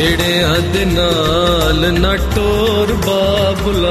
ਖੇੜਿਆਂ ਦੇ ਨਾਲ ਨਾ ਟੋਰ ਬਾਬੁਲਾ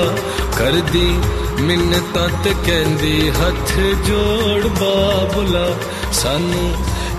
ਕਰਦੀ ਮਿੰਨਤਾਂ ਤੇ ਕਹਿੰਦੀ ਹੱਥ ਜੋੜ ਬਾਬੁਲਾ। ਸਾਨੂੰ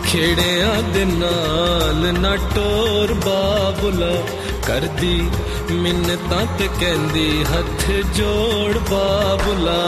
ਖੇੜਿਆਂ ਦੇ ਨਾਲ ਨਾ ਟੋਰ ਬਾਬੁਲਾ ਕਰਦੀ ਮਿੰਨਤਾਂ ਤੇ ਕਹਿੰਦੀ ਹੱਥ ਜੋੜ ਬਾਬੁਲਾ।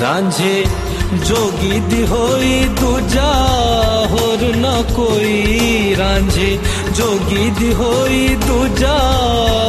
ਰਾਂਝੇ ਜੋਗੀ ਦੀ ਹੋਈ ਦੂਜਾ, ਹੋਰ ਨਾ ਕੋਈ ਰਾਂਝੇ। ਜੋਗੀ ਦੀ ਹੋਈ ਦੂਜਾ,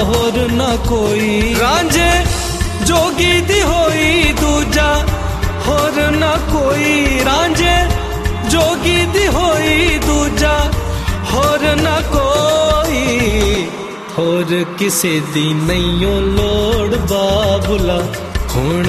ਹੋਰ ਨਾ ਕੋਈ ਰਾਂਝੇ। ਜੋਗੀ ਦੀ ਹੋਈ ਦੂਜਾ, ਹੋਰ ਨਾ ਕੋਈ ਰਾਂਝੇ। ਜੋਗੀ ਦੀ ਹੋਈ ਦੂਜਾ, ਹੋਰ ਨਾ ਕੋਈ। ਹੋਰ ਕਿਸੇ ਦੀ ਨਹੀਂਓ ਲੋੜ ਬਾਬੁਲਾ। ਹੁਣ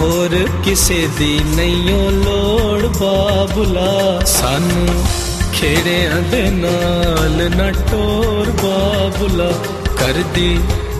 ਹੋਰ ਕਿਸੇ ਦੀ ਨਹੀਂਓ ਲੋੜ ਬਾਬੁਲਾ। ਸਾਨੂੰ ਖੇੜਿਆਂ ਦੇ ਨਾਲ ਨਾ ਟੋਰ ਬਾਬੁਲਾ। ਕਰਦੀ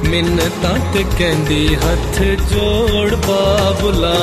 ਮਿੰਨਤਾਂ ਤੇ ਕਹਿੰਦੀ ਹੱਥ ਜੋੜ ਬਾਬੁਲਾ।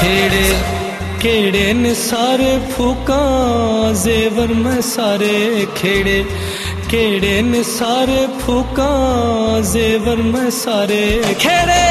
ਖੇੜੇ ਖੇੜੇ ਨੇ ਸਾਰੇ ਫੂਕਾਂ ਜ਼ੇਵਰ ਮੈਂ ਸਾਰੇ ਖੇੜੇ ਖੇੜੇ ਨੇ ਸਾਰੇ ਫੂਕਾਂ ਜ਼ੇਵਰ ਮੈਂ ਸਾਰੇ ਖੇੜੇ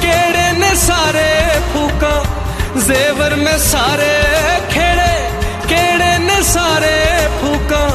ਖੇੜੇ ਨੇ ਸਾਰੇ ਫੂਕਾਂ ਜ਼ੇਵਰ ਮੈਂ ਸਾਰੇ ਖੇੜੇ ਖੇੜੇ ਨੇ ਸਾਰੇ ਫੂਕਾਂ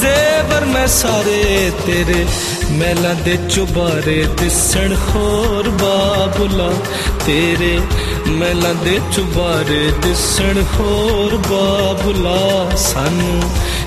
ਜ਼ੇਵਰ ਮੈਂ ਸਾਰੇ ਤੇਰੇ ਮੈਲਾਂ ਦੇ ਚੁਬਾਰੇ ਦਿਸਣ ਹੋਰ ਬਾਬੁਲਾ ਤੇਰੇ ਮੈਲਾਂ ਦੇ ਚੁਬਾਰੇ ਦਿਸਣ ਹੋਰ ਬਾਬੁਲਾ। ਸਾਨੂੰ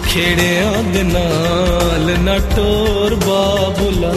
ਖੇੜਿਆਂ ਦੇ ਨਾਲ ਨਾ ਟੋਰ ਬਾਬੁਲਾ।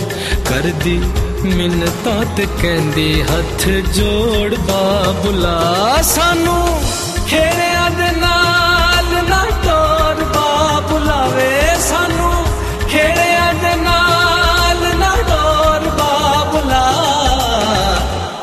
ਕਰਦੀ ਮਿੰਨਤਾਂ ਤੇ ਕਹਿੰਦੀ ਹੱਥ ਜੋੜ ਬਾਬੁਲਾ। ਸਾਨੂੰ ਖੇੜਿਆਂ ਦੇ ਨਾਲ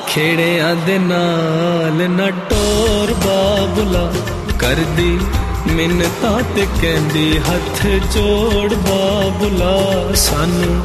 ਖੇੜਿਆਂ ਦੇ ਨਾਲ ਨਾ ਟੋਰ ਬਾਬੁਲਾ ਕਰਦੀ ਮਿੰਨਤਾਂ ਤੇ ਕਹਿੰਦੀ ਹੱਥ ਜੋੜ ਬਾਬੁਲਾ। ਸਾਨੂੰ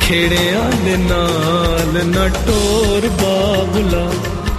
ਖੇੜਿਆਂ ਦੇ ਨਾਲ ਨਾ ਟੋਰ ਬਾਬੁਲਾ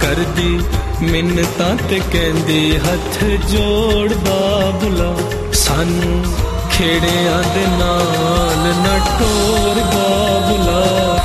ਕਰਦੀ ਮਿੰਨਤਾਂ ਤੇ ਕਹਿੰਦੀ ਹੱਥ ਜੋੜ ਬਾਬੁਲਾ। ਸਾਨੂੰ ਖੇੜਿਆਂ ਦੇ ਨਾਲ ਨਾ ਟੋਰ ਬਾਬੁਲਾ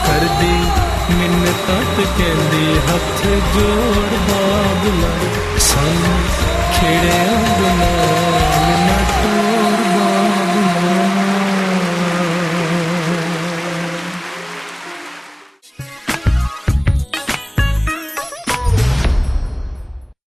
ਕਰਦੀ ਮਿੰਨਤਾਂ ਤੇ ਕਹਿੰਦੀ ਹੱਥ ਜੋੜ ਬਾਬੁਲਾ। ਸਾਨੂੰ ਖੇੜਿਆਂ ਦੇ ਨਾਲ